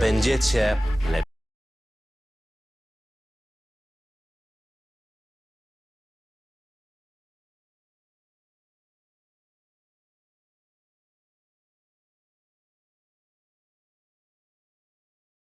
będziecie lepiej.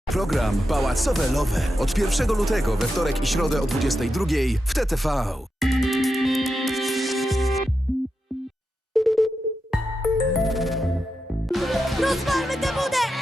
Program Pałacowe Lowe od 1 lutego we wtorek i środę o 22 w TTV. Rozwalmy tę budę!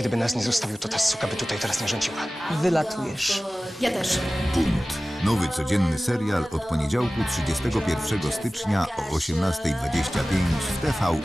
Gdyby nas nie zostawił, to ta suka by tutaj teraz nie rządziła. Wylatujesz. Ja też. Bunt. Nowy codzienny serial od poniedziałku 31 stycznia o 18.25 w TVN.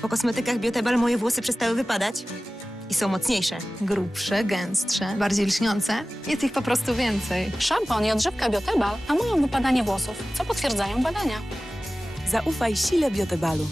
Po kosmetykach Biotebal moje włosy przestały wypadać i są mocniejsze. grubsze, gęstsze, bardziej lśniące. Jest ich po prostu więcej. Szampon i odżywka Biotebal hamują wypadanie włosów, co potwierdzają badania. Zaufaj sile Biotebalu.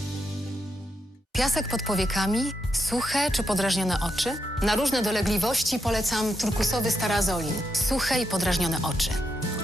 Piasek pod powiekami, suche czy podrażnione oczy? Na różne dolegliwości polecam turkusowy starazolin. Suche i podrażnione oczy.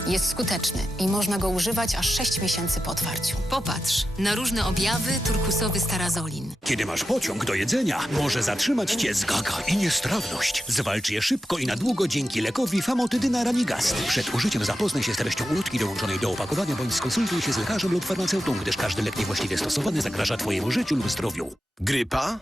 Jest skuteczny i można go używać aż 6 miesięcy po otwarciu. Popatrz, na różne objawy turkusowy starazolin. Kiedy masz pociąg do jedzenia, może zatrzymać cię zgaga i niestrawność. Zwalcz je szybko i na długo dzięki lekowi Famotydyna Ranigast. Przed użyciem zapoznaj się z treścią ulotki dołączonej do opakowania bądź skonsultuj się z lekarzem lub farmaceutą, gdyż każdy lek niewłaściwie stosowany zagraża twojemu życiu lub zdrowiu. Grypa?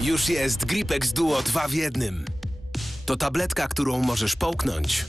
Już jest Gripex Duo 2 w jednym. To tabletka, którą możesz połknąć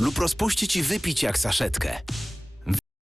lub rozpuścić i wypić jak saszetkę.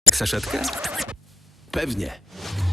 Jak saszetkę? Pewnie.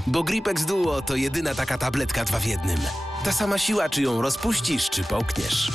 Bo Gripex Duo to jedyna taka tabletka 2 w jednym. Ta sama siła, czy ją rozpuścisz, czy połkniesz.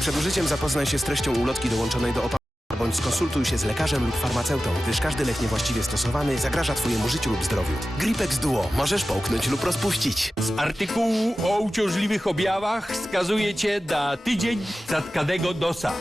Przed użyciem zapoznaj się z treścią ulotki dołączonej do opakowania bądź skonsultuj się z lekarzem lub farmaceutą, gdyż każdy lek niewłaściwie stosowany zagraża twojemu życiu lub zdrowiu. Gripex Duo możesz połknąć lub rozpuścić. Z artykułu o uciążliwych objawach skazuje cię na tydzień zatkanego dosa.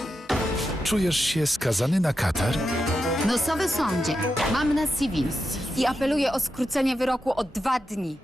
Czujesz się skazany na katar? Nosowy sądzie. Mam na civil i apeluję o skrócenie wyroku o dwa dni.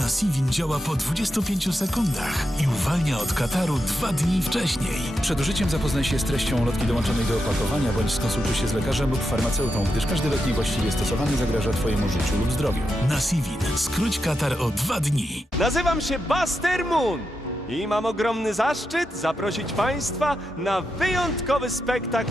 Nasivin działa po 25 sekundach i uwalnia od kataru dwa dni wcześniej. Przed użyciem zapoznaj się z treścią lotki dołączonej do opakowania bądź skonsultuj się z lekarzem lub farmaceutą, gdyż każdy lek niewłaściwie stosowany zagraża twojemu życiu lub zdrowiu. Nasivin. Skróć katar o dwa dni. Nazywam się Buster Moon i mam ogromny zaszczyt zaprosić Państwa na wyjątkowy spektakl.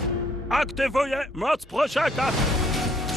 Aktywuję moc prosiaka!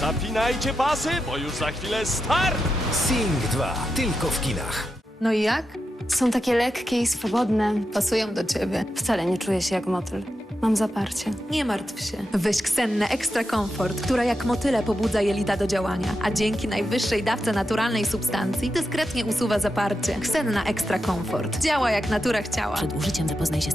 Zapinajcie pasy, bo już za chwilę start! Sing 2 tylko w kinach. No i jak? Są takie lekkie i swobodne. Pasują do ciebie. Wcale nie czuję się jak motyl. Mam zaparcie. Nie martw się. Weź Ksennę Extra Comfort, która jak motyle pobudza jelita do działania, a dzięki najwyższej dawce naturalnej substancji dyskretnie usuwa zaparcie. Ksenna Extra Comfort. Działa jak natura chciała. Przed użyciem zapoznaj się z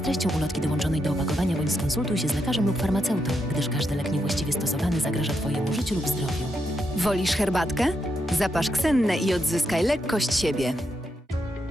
treścią ulotki dołączonej do opakowania bądź skonsultuj się z lekarzem lub farmaceutą, gdyż każdy lek niewłaściwie stosowany zagraża twojemu życiu lub zdrowiu. Wolisz herbatkę? Zapasz ksennę i odzyskaj lekkość siebie.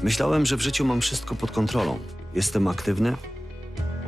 Myślałem, że w życiu mam wszystko pod kontrolą. Jestem aktywny,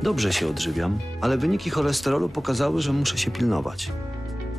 dobrze się odżywiam, ale wyniki cholesterolu pokazały, że muszę się pilnować.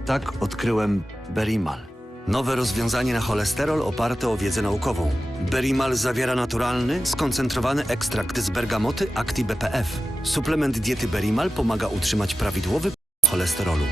Tak odkryłem Berimal. Nowe rozwiązanie na cholesterol oparte o wiedzę naukową. Berimal zawiera naturalny, skoncentrowany ekstrakt z bergamoty Acti BPF. Suplement diety Berimal pomaga utrzymać prawidłowy cholesterolu.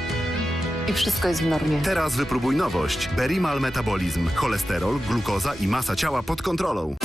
I wszystko jest w normie. Teraz wypróbuj nowość. Berimal Metabolizm. Cholesterol, glukoza i masa ciała pod kontrolą.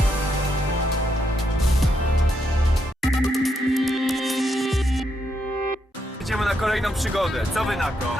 Idziemy na kolejną przygodę. Co wy na to?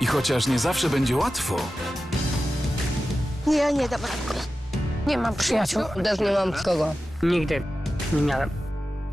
I chociaż nie zawsze będzie łatwo, Nie, nie dam rady. Nie mam przyjaciół, też nie mam kogo. Nigdy nie miałem.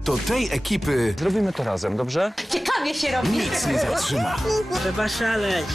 to tej ekipy Zrobimy to razem, dobrze? Ciekawie się robi. nic nie zatrzyma. Trzeba szaleć.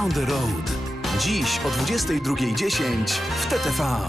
Down the Road. Dziś o 22.10 w TTV.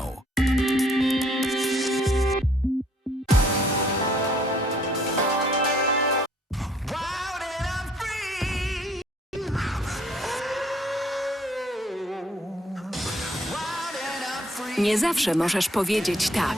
Nie zawsze możesz powiedzieć tak.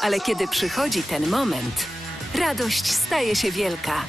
Ale kiedy przychodzi ten moment, radość staje się wielka.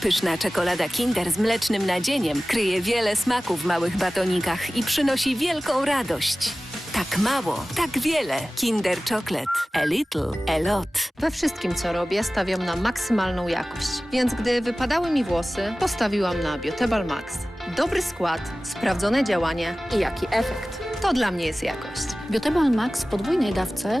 Pyszna czekolada Kinder z mlecznym nadzieniem kryje wiele smaków w małych batonikach i przynosi wielką radość. Tak mało, tak wiele. Kinder Chocolate. A little, a lot. We wszystkim, co robię, stawiam na maksymalną jakość. Więc gdy wypadały mi włosy, postawiłam na Biotebal Max. Dobry skład, sprawdzone działanie i jaki efekt. To dla mnie jest jakość. Biotebal Max w podwójnej dawce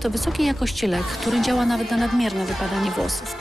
to wysokiej jakości lek, który działa nawet na nadmierne wypadanie włosów.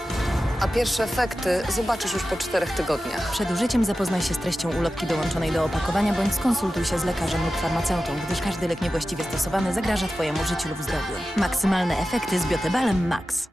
A pierwsze efekty zobaczysz już po czterech tygodniach. Przed użyciem zapoznaj się z treścią ulotki dołączonej do opakowania bądź skonsultuj się z lekarzem lub farmaceutą, gdyż każdy lek niewłaściwie stosowany zagraża Twojemu życiu lub zdrowiu. Maksymalne efekty z Biotebalem Max.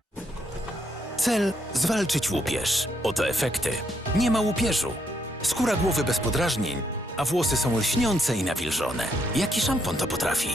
Cel zwalczyć łupież. Oto efekty. Nie ma łupieżu. Skóra głowy bez podrażnień, a włosy są lśniące i nawilżone. Jaki szampon to potrafi?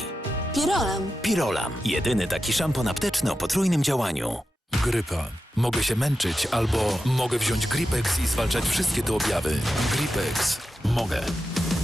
Pirolam. Pirolam. Jedyny taki szampon apteczny o potrójnym działaniu. Grypa. Mogę się męczyć albo mogę wziąć Gripex i zwalczać wszystkie te objawy. Gripex. Mogę.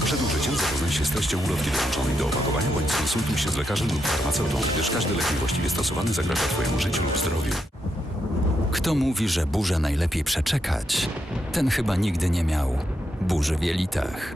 Przed użyciem zapoznaj się z treścią ulotki dołączonej do opakowania bądź skonsultuj się z lekarzem lub farmaceutą, gdyż każdy lek niewłaściwie stosowany zagraża Twojemu życiu lub zdrowiu. Kto mówi, że burzę najlepiej przeczekać, ten chyba nigdy nie miał burzy w jelitach.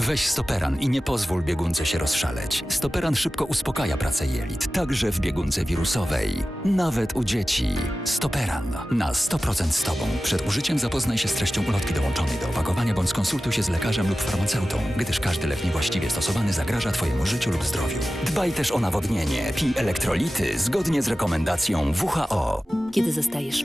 Weź stoperan i nie pozwól biegunce się rozszaleć. Stoperan szybko uspokaja pracę jelit, także w biegunce wirusowej. Nawet u dzieci. Stoperan. Na 100% z Tobą. Przed użyciem zapoznaj się z treścią ulotki dołączonej do opakowania bądź skonsultuj się z lekarzem lub farmaceutą, gdyż każdy lek niewłaściwie stosowany zagraża Twojemu życiu lub zdrowiu. Dbaj też o nawodnienie. Pij elektrolity zgodnie z rekomendacją WHO. Kiedy zostajesz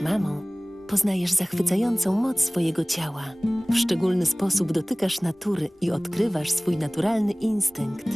mamą, poznajesz zachwycającą moc swojego ciała. W szczególny sposób dotykasz natury i odkrywasz swój naturalny instynkt.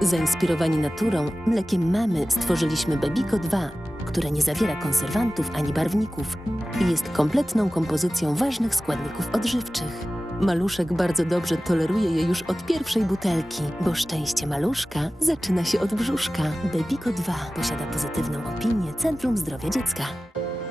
Zainspirowani naturą, mlekiem mamy stworzyliśmy Bebico 2, które nie zawiera konserwantów ani barwników i jest kompletną kompozycją ważnych składników odżywczych. Maluszek bardzo dobrze toleruje je już od pierwszej butelki, bo szczęście maluszka zaczyna się od brzuszka. Bebico 2 posiada pozytywną opinię Centrum Zdrowia Dziecka.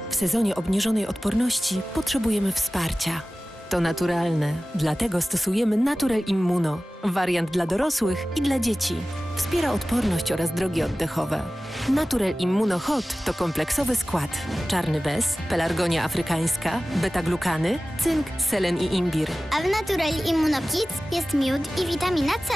W sezonie obniżonej odporności potrzebujemy wsparcia. To naturalne, dlatego stosujemy Natural Immuno. Wariant dla dorosłych i dla dzieci. Wspiera odporność oraz drogi oddechowe. Natural Immuno Hot to kompleksowy skład. Czarny bez, pelargonia afrykańska, beta-glukany, cynk, selen i imbir. A w Natural Immunokids jest miód i witamina C.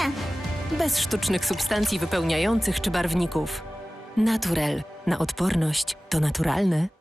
Bez sztucznych substancji wypełniających czy barwników. Naturel. Na odporność to naturalne.